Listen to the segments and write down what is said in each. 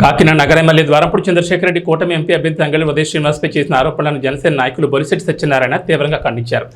కాకినాడ నగర ఎమ్మెల్యే ద్వారంపూడి చంద్రశేఖర్ రెడ్డి కూటమి ఎంపీ అభ్యర్థి అంగళి ఉదయ శ్రీనివాస్పై చేసిన ఆరోపణలను జనసేన నాయకులు బొలిశెట్టి సత్యనారాయణ తీవ్రంగా ఖండించారు.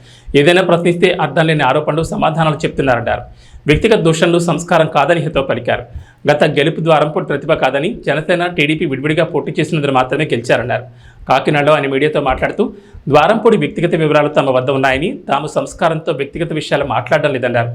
ఏదైనా ప్రశ్నిస్తే అర్థం లేని ఆరోపణలు సమాధానాలు చెప్తున్నారన్నారు. వ్యక్తిగత దూషణలు సంస్కారం కాదని హితో పలికారు. గత గెలుపు ద్వారంపూడి ప్రతిభ కాదని జనసేన టీడీపీ విడివిడిగా పోటీ చేసినందుకు మాత్రమే గెలిచారన్నారు. కాకినాడలో ఆయన మీడియాతో మాట్లాడుతూ ద్వారంపూడి వ్యక్తిగత వివరాలు తమ వద్ద ఉన్నాయని తాము సంస్కారంతో వ్యక్తిగత విషయాలు మాట్లాడడం లేదన్నారు.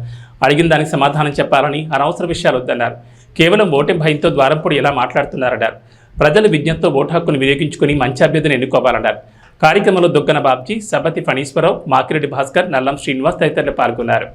అడిగిన దానికి సమాధానం చెప్పాలని అనవసర విషయాలు వద్దన్నారు. కేవలం ఓటమి భయంతో ద్వారంపూడి ఎలా మాట్లాడుతున్నారన్నారు. ప్రజలు విజ్ఞతతో ఓటు హక్కును వినియోగించుకుని మంచి అభ్యర్థిని ఎన్నుకోవాలన్నారు. కార్యక్రమంలో దుగ్గన బాబ్జీ సబతి ఫణీశ్వరరావు మాకిరెడ్డి భాస్కర్ నల్లం శ్రీనివాస్ తదితరులు పాల్గొన్నారు.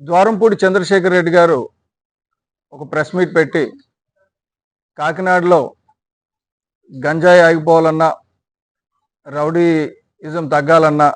ద్వారంపూడి చంద్రశేఖర్ రెడ్డి గారు ఒక ప్రెస్ మీట్ పెట్టి కాకినాడలో గంజాయి ఆగిపోవాలన్నా రౌడీయిజం తగ్గాలన్నా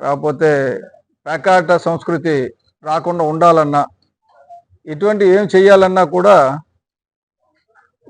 కాకపోతే పేకాట సంస్కృతి రాకుండా ఉండాలన్నా ఇటువంటి ఏం చేయాలన్నా కూడా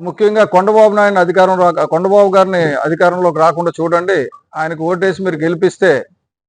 ముఖ్యంగా కొండబాబు నాయన అధికారం రా కొండబాబు గారిని అధికారంలోకి రాకుండా చూడండి. ఆయనకు ఓటేసి మీరు గెలిపిస్తే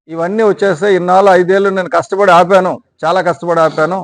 ఇవన్నీ వచ్చేస్తే ఇన్నాళ్ళు ఐదేళ్ళు నేను కష్టపడి ఆపాను చాలా కష్టపడి ఆపాను.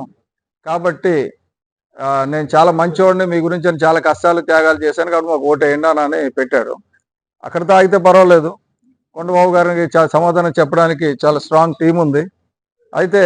కాబట్టి నేను చాలా మంచివాడిని మీ గురించి నేను చాలా కష్టాలు త్యాగాలు చేశాను కాబట్టి మాకు ఓటేయండి అని పెట్టాడు. అక్కడ తాగితే పర్వాలేదు. కొండబాబు గారికి చాలా సమాధానం చెప్పడానికి చాలా స్ట్రాంగ్ టీం ఉంది. అయితే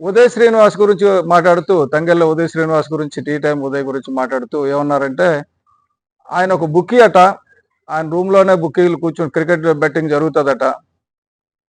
ఉదయ్ శ్రీనివాస్ గురించి మాట్లాడుతూ తంగెళ్ళ ఉదయ్ శ్రీనివాస్ గురించి టీ టైం ఉదయ్ గురించి మాట్లాడుతూ ఏమన్నారంటే ఆయన ఒక బుక్కీ అట ఆయన రూమ్లోనే బుక్కీలు కూర్చొని క్రికెట్ బెట్టింగ్ జరుగుతుందట.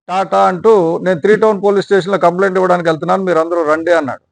టాటా అంటూ నేను త్రీ టౌన్ పోలీస్ స్టేషన్లో కంప్లైంట్ ఇవ్వడానికి వెళ్తున్నాను మీరు అందరూ రండి అన్నాడు.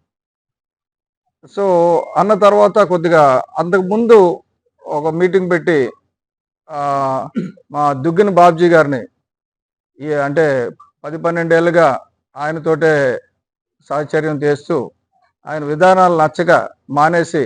సో అన్న తర్వాత కొద్దిగా అంతకు ముందు ఒక మీటింగ్ పెట్టి మా దుగ్గిన బాబ్జీ గారిని ఈ అంటే పది పన్నెండేళ్ళుగా ఆయనతోటే సాహచర్యం చేస్తూ ఆయన విధానాలు నచ్చక మానేసి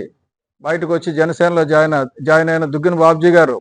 బయటకు వచ్చి జనసేనలో జాయిన్ జాయిన్ అయిన దుగ్గిన బాబ్జీ గారు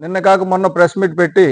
నిన్న కాక మొన్న ప్రెస్ మీట్ పెట్టి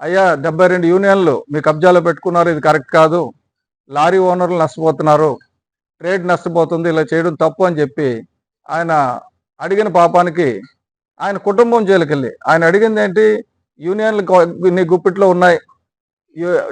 అయ్యా డెబ్బై రెండు యూనియన్లు మీ కబ్జాలో పెట్టుకున్నారు ఇది కరెక్ట్ కాదు. లారీ ఓనర్లు నష్టపోతున్నారు. ట్రేడ్ నష్టపోతుంది ఇలా చేయడం తప్పు అని చెప్పి ఆయన అడిగిన పాపానికి ఆయన కుటుంబం జైలుకెళ్ళి ఆయన అడిగింది ఏంటి? యూనియన్లు నీ గుప్పిట్లో ఉన్నాయి.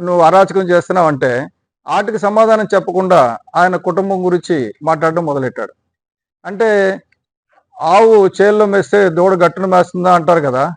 నువ్వు అరాచకం చేస్తున్నావు అంటే వాటికి సమాధానం చెప్పకుండా ఆయన కుటుంబం గురించి మాట్లాడడం మొదలెట్టాడు. అంటే ఆవు చేల్లో మేస్తే దూడ గట్టును మేస్తుందా అంటారు కదా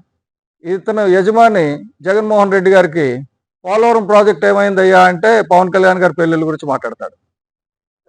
ఇతను యజమాని జగన్మోహన్ రెడ్డి గారికి పోలవరం ప్రాజెక్ట్ ఏమైందయ్యా అంటే పవన్ కళ్యాణ్ గారి పెళ్ళిళ్ళ గురించి మాట్లాడతాడు.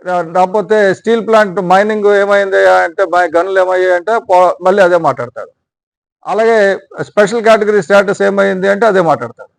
రా- రాకపోతే స్టీల్ ప్లాంట్ మైనింగ్ ఏమైందయ్యా అంటే గనులు ఏమయ్యాయి అంటే మళ్ళీ అదే మాట్లాడతాడు. అలాగే స్పెషల్ కేటగిరీ స్టేటస్ ఏమైంది అంటే అదే మాట్లాడతాడు.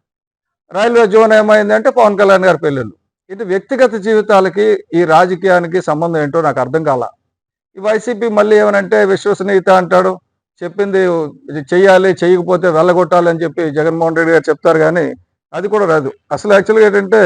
రైల్వే జోన్ ఏమైంది అంటే పవన్ కళ్యాణ్ గారి పెళ్ళిళ్ళు. ఇది వ్యక్తిగత జీవితాలకి ఈ రాజకీయానికి సంబంధం ఏంటో నాకు అర్థం కాల. ఈ వైసీపీ మళ్ళీ ఏమనంటే విశ్వసనీయత అంటాడు. చెప్పింది ఇది చెయ్యాలి చేయకపోతే వెళ్ళగొట్టాలి అని చెప్పి జగన్మోహన్ రెడ్డి గారు చెప్తారు కానీ అది కూడా రాదు. అసలు యాక్చువల్గా ఏంటంటే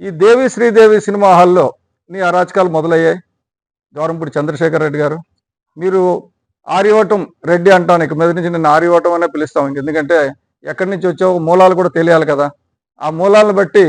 ఈ దేవి శ్రీదేవి సినిమా హాల్లో నీ అరాచకాలు మొదలయ్యాయి. ద్వారంపూడి చంద్రశేఖర్ రెడ్డి గారు. మీరు ఆర్యవటం రెడ్డి అంటాను ఇక మీద నుంచి నేను ఆర్యవటం అనే పిలుస్తాం. ఎందుకంటే ఎక్కడి నుంచి వచ్చావు మూలాలు కూడా తెలియాలి కదా. ఆ మూలాలను బట్టి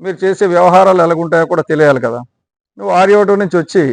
మీరు చేసే వ్యవహారాలు ఎలాగుంటాయో కూడా తెలియాలి కదా. నువ్వు ఆర్యవటం నుంచి వచ్చి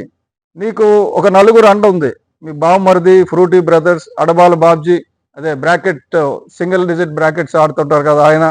నీకు ఒక నలుగురు అండ ఉంది. మీ బావమరిది ఫ్రూటీ బ్రదర్స్ అడబాల బాబ్జీ అదే బ్రాకెట్ సింగిల్ డిజిట్ బ్రాకెట్స్ ఆడుతుంటారు కదా ఆయన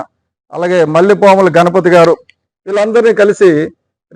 అలాగే మల్లెపోమల గణపతి గారు వీళ్ళందరినీ కలిసి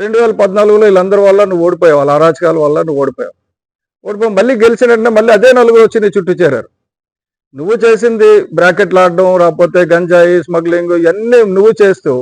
రెండు వేల పద్నాలుగులో వీళ్ళందరి వల్ల నువ్వు ఓడిపోయావు. వాళ్ళ అరాచకాల వల్ల నువ్వు ఓడిపోయావు. ఓడిపోయి మళ్ళీ గెలిచినట్టే మళ్ళీ అదే నలుగురు వచ్చి నీ చుట్టూ చేరారు. నువ్వు చేసింది బ్రాకెట్లు ఆడడం రాకపోతే గంజాయి స్మగ్లింగ్ ఇవన్నీ నువ్వు చేస్తూ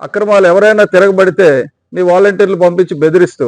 అక్రమాలు ఎవరైనా తిరగబడితే నీ వాలంటీర్లు పంపించి బెదిరిస్తూ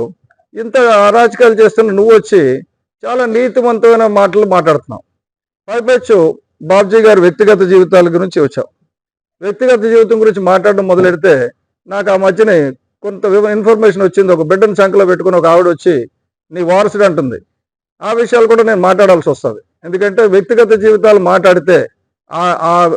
ఇంత అరాచకాలు చేస్తున్న నువ్వు వచ్చి చాలా నీతివంతమైన మాటలు మాట్లాడుతున్నావు. పైపెచ్చు బాబ్జీ గారి వ్యక్తిగత జీవితాల గురించి వచ్చావు. వ్యక్తిగత జీవితం గురించి మాట్లాడడం మొదలెడితే నాకు ఆ మధ్యనే కొంత ఇన్ఫర్మేషన్ వచ్చింది. ఒక బిడ్డను సంఖ్యలో పెట్టుకుని ఒక ఆవిడ వచ్చి నీ వారసుడు అంటుంది. ఆ విషయాలు కూడా నేను మాట్లాడాల్సి వస్తుంది. ఎందుకంటే వ్యక్తిగత జీవితాలు మాట్లాడితే ఆ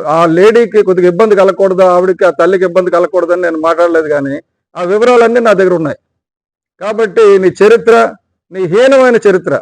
ఆ- లేడీకి కొద్దిగా ఇబ్బంది కలగకూడదు ఆవిడకి ఆ తల్లికి ఇబ్బంది కలగకూడదని నేను మాట్లాడలేదు కానీ ఆ వివరాలన్నీ నా దగ్గర ఉన్నాయి. కాబట్టి నీ చరిత్ర నీ హీనమైన చరిత్ర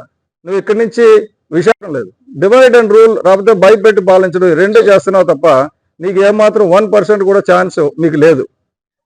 నువ్వు ఇక్కడి నుంచి విషయం లేదు. డివైడ్ అండ్ రూల్ రాకపోతే భయపెట్టి పాలించడం ఈ రెండు చేస్తున్నావు తప్ప నీకు ఏమాత్రం వన్ పర్సెంట్ కూడా ఛాన్స్ మీకు లేదు.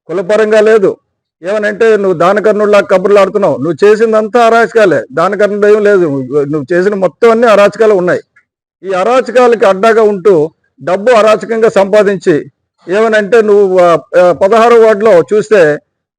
కులపరంగా లేదు. ఏమనంటే నువ్వు దానకర్ణుడిలా కబుర్లు ఆడుతున్నావు. నువ్వు చేసిందంతా అరాచకాలే. దానకర్ణుడు ఏం లేదు. నువ్వు- నువ్వు చేసిన మొత్తం అన్ని అరాచకాలు ఉన్నాయి. ఈ అరాచకాలకి అడ్డాగా ఉంటూ డబ్బు అరాచకంగా సంపాదించి ఏమనంటే నువ్వు పదహారో వార్డులో చూస్తే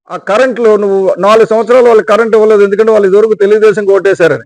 ఆ కరెంట్లో నువ్వు నాలుగు సంవత్సరాలు వాళ్ళకి కరెంట్ ఇవ్వలేదు ఎందుకంటే వాళ్ళు ఇదివరకు తెలుగుదేశం ఓటేశారని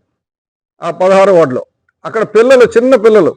ఆ పదహారో వార్డులో. అక్కడ పిల్లలు చిన్న పిల్లలు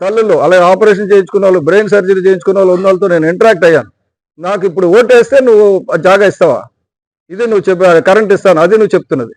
తల్లులు అలాగే ఆపరేషన్ చేయించుకున్న వాళ్ళు బ్రెయిన్ సర్జరీ చేయించుకున్న వాళ్ళు ఉన్న వాళ్ళతో నేను ఇంటరాక్ట్ అయ్యాను. నాకు ఇప్పుడు ఓటేస్తే నువ్వు జాగా ఇస్తావా? ఇది నువ్వు చెప్పా కరెంట్ ఇస్తాను అది నువ్వు చెప్తున్నది.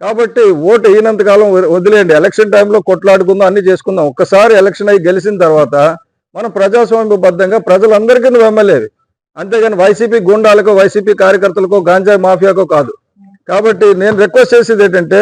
కాబట్టి ఓటు అయినంత కాలం వదిలేయండి వదిలేయండి. ఎలక్షన్ టైంలో కొట్లాడుకుందాం అన్ని చేసుకుందాం. ఒక్కసారి ఎలక్షన్ అయ్యి గెలిచిన తర్వాత మనం ప్రజాస్వామ్యబద్ధంగా ప్రజలందరికీ నువ్వు ఎమ్మెల్యేవి అంతేగాని వైసీపీ గుండాలకు వైసీపీ కార్యకర్తలకో గాంజాయి మాఫియాకో కాదు. కాబట్టి నేను రిక్వెస్ట్ చేసేది ఏంటంటే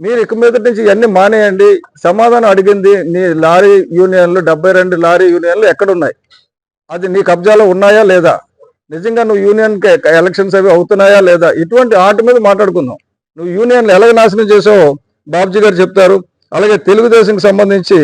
మీరు ఇక మీద నుంచి ఇవన్నీ మానేయండి. సమాధానం అడిగింది నీ లారీ యూనియన్లు డెబ్బై రెండు లారీ యూనియన్లు ఎక్కడున్నాయి? అది నీ కబ్జాలో ఉన్నాయా లేదా? నిజంగా నువ్వు యూనియన్కి ఎలక్షన్స్ అవి అవుతున్నాయా లేదా? ఇటువంటి ఆట మీద మాట్లాడుకుందాం. నువ్వు యూనియన్లు ఎలాగ నాశనం చేసావో బాబ్జీ గారు చెప్తారు. అలాగే తెలుగుదేశంకి సంబంధించి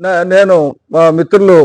నే- నేను మా మిత్రులు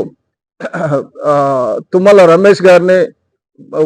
తుమ్మల రమేష్ గారిని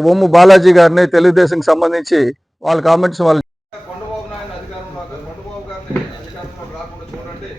ఒమ్ము బాలాజీ గారిని తెలుగుదేశంకి సంబంధించి వాళ్ళ కామెంట్స్ వాళ్ళు కొండబాబు నాయుడు అధికారంలో కొండబాబు గారిని అధికారంలో రాకుండా చూడండి.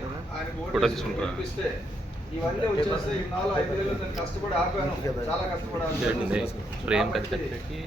ఇవన్నీ వచ్చేస్తే ఈ నాలుగు ఐదేళ్ళు నేను కష్టపడి ఆపాను. చాలా కష్టపడి ఏంటిది? ఆపాను ప్రేమ్ కాబట్టి, కత్తి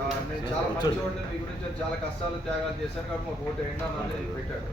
ఆ, నేను చాలా మంచివాడిని. మీ గురించి చాలా కష్టాలు త్యాగాలు చేశాను కాబట్టి మాకు ఓటు వేయండి అని పెట్టాడు.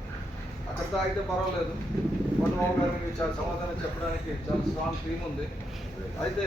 అక్కడ తాగితే పర్వాలేదు. కొండబాబు గారి చాలా సమాధానం చెప్పడానికి చాలా స్ట్రాంగ్ టీమ్ ఉంది. అయితే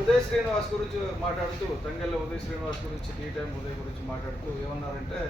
ఉదయ్ శ్రీనివాస్ గురించి మాట్లాడుతూ తంగెళ్ళ ఉదయ్ శ్రీనివాస్ గురించి టీ టైం ఉదయ్ గురించి మాట్లాడుతూ ఏమన్నారంటే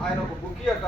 ఆయన ఒక బుక్కీ అట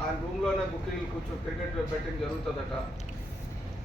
ఆయన రూమ్లోనే బుక్కీలు కూర్చో క్రికెట్ బెట్టింగ్ జరుగుతుందట.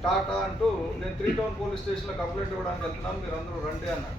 టాటా అంటూ నేను త్రీ టౌన్ పోలీస్ స్టేషన్లో కంప్లైంట్ ఇవ్వడానికి వెళ్తున్నాను మీరు అందరూ రండి అన్నాడు.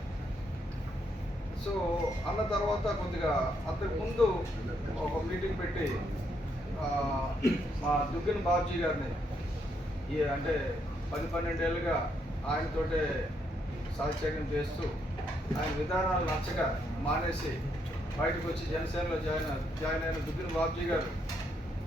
సో అన్న తర్వాత కొద్దిగా అంతకు ముందు ఒక మీటింగ్ పెట్టి మా దుగ్గిన బాబ్జీ గారిని ఈ అంటే పది పన్నెండేళ్ళుగా ఆయనతోటే సాహిత్యం చేస్తూ ఆయన విధానాలు నచ్చక మానేసి బయటకు వచ్చి జనసేనలో జాయిన్ జాయిన్ అయిన దుగ్గిన బాబ్జీ గారు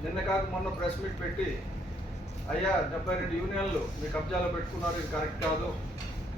నిన్న కాక మొన్న ప్రెస్ మీట్ పెట్టి అయ్యా డెబ్బై రెండు యూనియన్లు మీ కబ్జాలో పెట్టుకున్నారు ఇది కరెక్ట్ కాదు.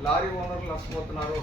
లారీ ఓనర్లు నష్టపోతున్నారు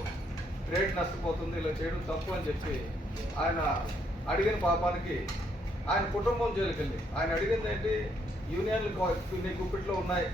ట్రేడ్ నష్టపోతుంది ఇలా చేయడం తప్పు అని చెప్పి ఆయన అడిగిన పాపానికి ఆయన కుటుంబం జైలుకెళ్ళి ఆయన అడిగింది ఏంటి? యూనియన్లు నీ గుప్పిట్లో ఉన్నాయి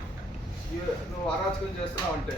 నువ్వు అరాచకం చేస్తున్నావు అంటే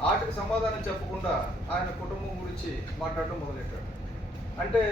వాటికి సమాధానం చెప్పకుండా ఆయన కుటుంబం గురించి మాట్లాడటం మొదలెట్టాడు. అంటే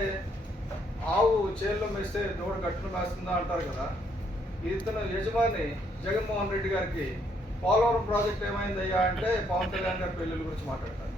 ఆవు చేల్లో మేస్తే దూడ గట్టును మేస్తుందా అంటారు కదా? ఇతను యజమాని జగన్మోహన్ రెడ్డి గారికి పోలవరం ప్రాజెక్ట్ ఏమైందయ్యా అంటే పవన్ కళ్యాణ్ గారి పెళ్ళిళ్ళ గురించి మాట్లాడతారు.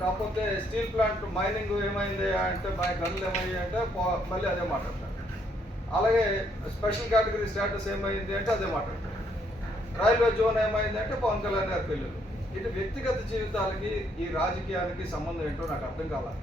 కాకపోతే స్టీల్ ప్లాంట్ మైనింగ్ ఏమైందయ్యా అంటే మా గనులు ఏమయ్యాయి అంటే మళ్ళీ అదే మాట్లాడతారు. అలాగే స్పెషల్ కేటగిరీ స్టేటస్ ఏమైంది అంటే అదే మాట్లాడతారు. రైల్వే జోన్ ఏమైంది అంటే పవన్ కళ్యాణ్ గారి పెళ్ళిళ్ళు. ఇటు వ్యక్తిగత జీవితాలకి ఈ రాజకీయానికి సంబంధం ఏంటో నాకు అర్థం కావాలి.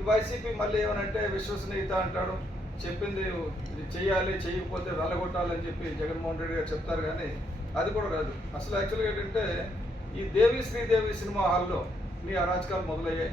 ఈ వైసీపీ మళ్ళీ ఏమనంటే విశ్వసనీయత అంటాడు. చెప్పింది ఇది చెయ్యాలి చేయకపోతే వెళ్ళగొట్టాలని చెప్పి జగన్మోహన్ రెడ్డి గారు చెప్తారు కానీ అది కూడా కాదు. అసలు యాక్చువల్గా ఏంటంటే ఈ దేవి శ్రీదేవి సినిమా హాల్లో మీ అరాచకాలు మొదలయ్యాయి.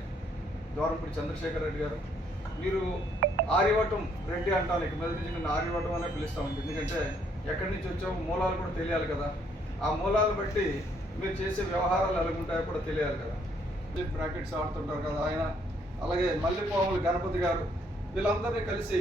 దూరంపూడి చంద్రశేఖర్ రెడ్డి గారు. మీరు ఆర్యవటం రెడ్డి అంటాను ఇక మీద నుంచి నేను ఆర్యవటం అనే పిలుస్తామండి ఎందుకంటే ఎక్కడి నుంచి వచ్చావు మూలాలు కూడా తెలియాలి కదా. ఆ మూలాలు బట్టి మీరు చేసే వ్యవహారాలు ఎలాగుంటాయో కూడా తెలియాలి కదా. బ్రాకెట్స్ ఆడుతుంటారు కదా. ఆయన అలాగే మల్లెపాములు గణపతి గారు వీళ్ళందరినీ కలిసి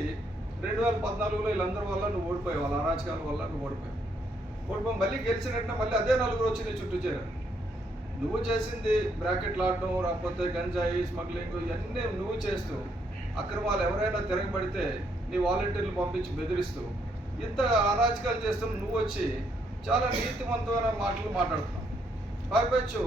రెండు వేల పద్నాలుగులో వీళ్ళందరి వల్ల నువ్వు ఓడిపోయావు వాళ్ళ అరాచకాల వల్ల నువ్వు ఓడిపోయావు. ఓడిపోయి మళ్ళీ గెలిచినట్టు మళ్ళీ అదే నలుగురు వచ్చి నీ చుట్టూ చేరారు. నువ్వు చేసింది బ్రాకెట్లు ఆడటం రాకపోతే గంజాయి స్మగ్లింగ్ ఇవన్నీ నువ్వు చేస్తూ అక్రమాలు ఎవరైనా తిరగబడితే నీ వాలంటీర్లు పంపించి బెదిరిస్తూ ఇంత అరాచకాలు చేస్తున్న నువ్వు వచ్చి చాలా నీతివంతమైన మాటలు మాట్లాడుతున్నావు. పైపెచ్చు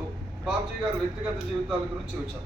బాబుజీ గారు వ్యక్తిగత జీవితాల గురించి వచ్చాం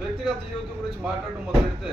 వ్యక్తిగత జీవితం గురించి మాట్లాడడం మొదలెడితే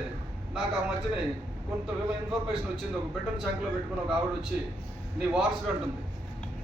నాకు ఆ మధ్యనే కొంత ఇన్ఫర్మేషన్ వచ్చింది. ఒక బిడ్డను చంకలో పెట్టుకుని ఒక ఆవిడ వచ్చి నీ వారసుడు అంటుంది.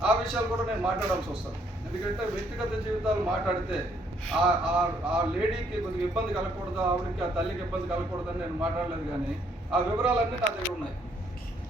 ఆ విషయాలు కూడా నేను మాట్లాడాల్సి వస్తాను ఎందుకంటే వ్యక్తిగత జీవితాలు మాట్లాడితే ఆ ఆ- ఆ లేడీకి కొద్దిగా ఇబ్బంది కలగకూడదు ఆవిడకి ఆ తల్లికి ఇబ్బంది కలగకూడదని నేను మాట్లాడలేదు కానీ ఆ వివరాలన్నీ నా దగ్గర ఉన్నాయి.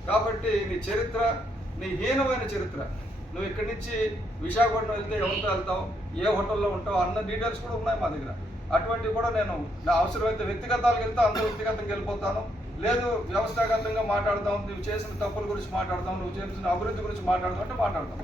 కాబట్టి నీ చరిత్ర నీ హీనమైన చరిత్ర. నువ్వు ఇక్కడి నుంచి విశాఖపట్నం వెళ్తే ఎవరితో వెళ్తావు ఏ హోటల్లో ఉంటావు అన్న డీటెయిల్స్ కూడా ఉన్నాయి మా దగ్గర. అటువంటివి కూడా నేను నా అవసరమైతే వ్యక్తిగతాలకు వెళ్తే అందరూ వ్యక్తిగతంగా వెళ్ళిపోతాను. లేదు వ్యవస్థాగతంగా మాట్లాడదాం నువ్వు చేసిన తప్పుల గురించి మాట్లాడదాం నువ్వు చేసిన అభివృద్ధి గురించి మాట్లాడదాం అంటే మాట్లాడదాం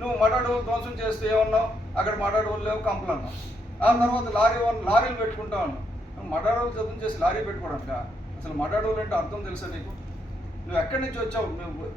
నువ్వు మటాడు ధ్వంసం చేస్తే ఏమన్నావు? అక్కడ మటాడు లేవు కంపలు అన్నావు. ఆ తర్వాత లారీ లారీలు పెట్టుకుంటా ఉన్నావు నువ్వు మటాడు చేసి లారీ పెట్టుకోవడానికి? అసలు మటాడు అంటే అర్థం తెలుసా నీకు? నువ్వు ఎక్కడి నుంచి వచ్చావు?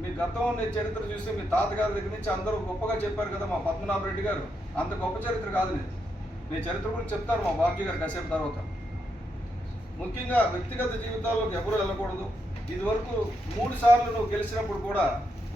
మీ గతం నీ చరిత్ర చూసి మీ తాతగారి దగ్గర నుంచి అందరూ గొప్పగా చెప్పారు కదా మా పద్మనాభ రెడ్డి గారు. అంత గొప్ప చరిత్ర కాదు నేను నీ చరిత్ర గురించి చెప్తారు మా బాబ్జీ గారు కాసేపు తర్వాత. ముఖ్యంగా వ్యక్తిగత జీవితాల్లోకి ఎవరు వెళ్ళకూడదు. ఇదివరకు మూడు సార్లు నువ్వు గెలిచినప్పుడు కూడా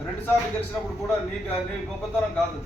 రెండు సార్లు గెలిచినప్పుడు కూడా నీకు నీ గొప్పతనం కాదు.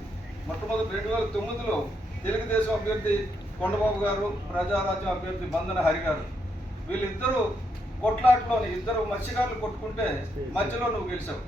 మొట్టమొదటి రెండు వేల తొమ్మిదిలో తెలుగుదేశం అభ్యర్థి కొండబాబు గారు ప్రజారాజ్యం అభ్యర్థి బంధన హరి గారు. వీళ్ళిద్దరూ కొట్లాటలోని ఇద్దరు మత్స్యకారులు కొట్టుకుంటే మధ్యలో నువ్వు గెలిచావు.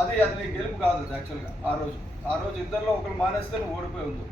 అది అది నీ గెలుపు కాదు యాక్చువల్గా ఆ రోజు. ఆ రోజు ఇద్దరిలో ఒకరు మానేస్తే నువ్వు ఓడిపోయి ఉంది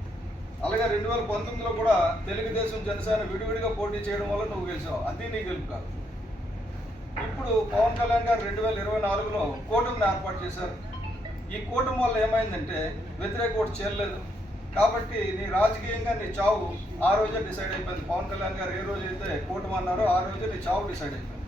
అలాగే రెండు వేల పంతొమ్మిదిలో కూడా తెలుగుదేశం జనసేన విడివిడిగా పోటీ చేయడం వల్ల నువ్వు గెలిచావు. అది నీ గెలుపు కాదు. ఇప్పుడు పవన్ కళ్యాణ్ గారు రెండు వేల ఇరవై నాలుగులో కూటమిని ఏర్పాటు చేశారు. ఈ కూటమి వల్ల ఏమైందంటే వ్యతిరేక ఓటు చేయలేదు కాబట్టి నీ రాజకీయంగా నీ చావు ఆ రోజే డిసైడ్ అయిపోయింది. పవన్ కళ్యాణ్ గారు ఏ రోజు అయితే కూటమి అన్నారో ఆ రోజే నీ చావు డిసైడ్ అయిపోయింది.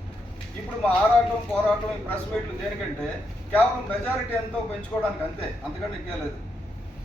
ఇప్పుడు మా ఆరాటం పోరాటం ఈ ప్రెస్ మీట్లు దేనికంటే కేవలం మెజారిటీ ఎంతో పెంచుకోవడానికి అంతే. అంతకంటే ఇంకేలేదు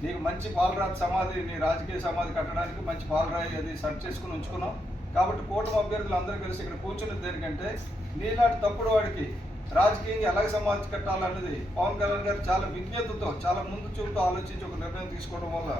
నీకు మంచి పాలరాజు సమాధి నీ రాజకీయ సమాధి కట్టడానికి మంచి పాలరాయి అది సెర్చ్ చేసుకుని ఉంచుకున్నాం. కాబట్టి కూటమి అభ్యర్థులు అందరూ కలిసి ఇక్కడ కూర్చున్నది దేనికంటే నీలాంటి తప్పుడు వాడికి రాజకీయంగా ఎలాగ సమాధి కట్టాలన్నది పవన్ కళ్యాణ్ గారు చాలా విజ్ఞతతో చాలా ముందు చూపుతూ ఆలోచించి ఒక నిర్ణయం తీసుకోవడం వల్ల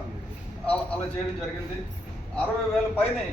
అలా- అలా చేయడం జరిగింది. అరవై వేల పైనే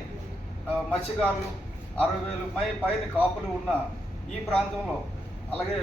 మత్స్యకారులు అరవై వేలు పై పైన కాపులు ఉన్న ఈ ప్రాంతంలో అలాగే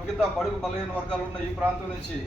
మిగతా బడుగు బలహీన వర్గాలు ఉన్న ఈ ప్రాంతం నుంచి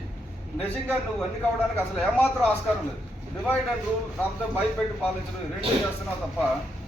నిజంగా నువ్వు అన్ని కావడానికి అసలు ఏమాత్రం ఆస్కారం లేదు. డివైడ్ అండ్ రూల్ కాకపోతే భయపెట్టి పాలించడం రెండు చేస్తున్నావు తప్ప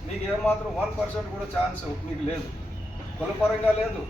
నీకు ఏమాత్రం వన్ పర్సెంట్ కూడా ఛాన్స్ నీకు లేదు. కులపరంగా లేదు.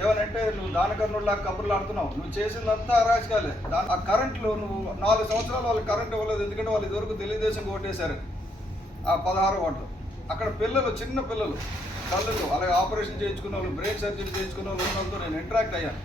ఏమనంటే నువ్వు దానకర్ణుడిలా కబుర్లు ఆడుతున్నావు. నువ్వు చేసిందంతా అరాచకాలే దాని ఆ కరెంట్లో నువ్వు నాలుగు సంవత్సరాలు వాళ్ళకి కరెంట్ ఇవ్వలేదు. ఎందుకంటే వాళ్ళు ఇదివరకు తెలుగుదేశం ఓటేశారు. ఆ పదహారు ఓట్లు. అక్కడ పిల్లలు చిన్న పిల్లలు తల్లులు అలాగే ఆపరేషన్ చేయించుకున్న వాళ్ళు బ్రెయిన్ సర్జరీ చేయించుకున్న వాళ్ళు నేను ఇంటరాక్ట్ అయ్యాను.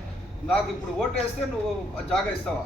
నాకు ఇప్పుడు ఓటేస్తే నువ్వు జాగా ఇస్తావా?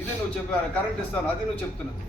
ఇది నువ్వు చెప్పాను కరెంట్ ఇస్తాను అది నువ్వు చెప్తున్నది.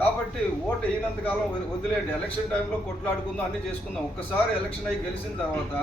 కాబట్టి ఓటు అయినంతకాలం వదిలేయండి వదిలేయండి. ఎలక్షన్ టైంలో కొట్లాడుకుందాం అన్ని చేసుకుందాం. ఒక్కసారి ఎలక్షన్ అయ్యి గెలిచిన తర్వాత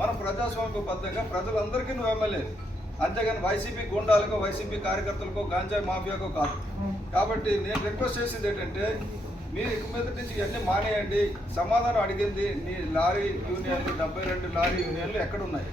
మనం ప్రజాస్వామ్యబద్ధంగా ప్రజలందరికీ నువ్వు ఎమ్మెల్యే. అంతేగాని వైసీపీ గుండాలకో వైసీపీ కార్యకర్తలకో గాంజాయి మాఫియాకో కాదు. కాబట్టి నేను రిక్వెస్ట్ చేసింది ఏంటంటే మీరు ఇక మీద నుంచి ఇవన్నీ మానేయండి. సమాధానం అడిగింది నీ లారీ యూనియన్లు డెబ్బై రెండు లారీ యూనియన్లు ఎక్కడ ఉన్నాయి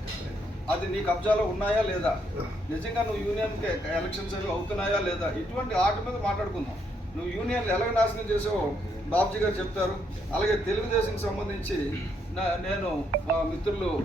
అది నీ కబ్జాలో ఉన్నాయా లేదా? నిజంగా నువ్వు యూనియన్కి ఎలక్షన్స్ అవి అవుతున్నాయా లేదా? ఇటువంటి ఆట మీద మాట్లాడుకుందాం. నువ్వు యూనియన్లు ఎలాగ నాశనం చేసావో బాబ్జీ గారు చెప్తారు. అలాగే తెలుగుదేశంకి సంబంధించి నా- నేను మా మిత్రులు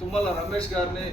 తుమ్మల రమేష్ గారిని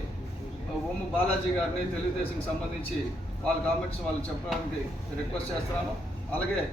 ఒమ్ము బాలాజీ గారిని తెలుగుదేశంకి సంబంధించి వాళ్ళ కామెంట్స్ వాళ్ళు చెప్పడానికి రిక్వెస్ట్ చేస్తున్నాను. అలాగే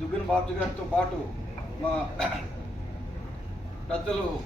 దుగ్గిన బాబ్జీ గారితో పాటు మా పెద్దలు